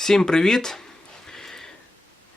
Всім привіт!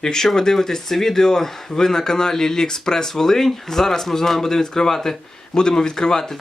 Якщо ви дивитесь це відео, ви на каналі AliExpress Волинь. Зараз ми з вами будемо відкривати, будемо відкривати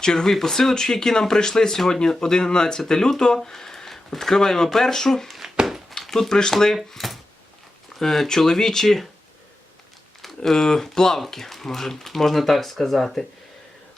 чергові посилочки, які нам прийшли. Сьогодні 11 лютого. Відкриваємо першу. Тут прийшли е, чоловічі е, плавки, може, можна так сказати.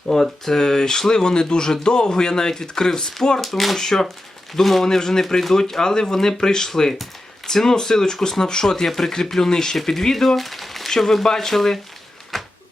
От, е, йшли вони дуже довго, я навіть відкрив спорт, тому що думав, вони вже не прийдуть, але вони прийшли. Ціну силочку снапшот я прикріплю нижче під відео, щоб ви бачили.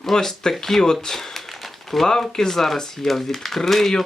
Ось такі от плавки. Зараз я відкрию.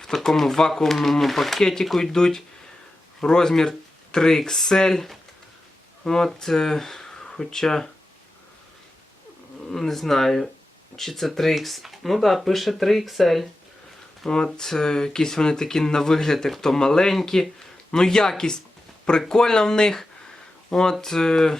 В такому вакуумному пакетику йдуть. Розмір 3XL. От, е, хоча не знаю, чи це 3X. Ну так, да, пише 3XL. От, е, якісь вони такі на вигляд, як то маленькі. Ну, якість прикольна в них. От, е,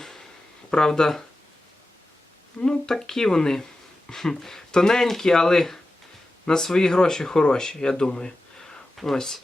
правда, ну такі вони. Тоненькі, але на свої гроші хороші, я думаю. Ось.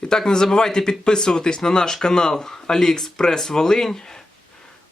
І так, не забувайте підписуватись на наш канал AliExpress Волинь.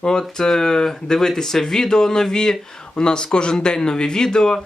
От, е, дивитися відео нові. У нас кожен день нові відео.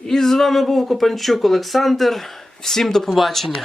І з вами був Копанчук Олександр. Всім до побачення!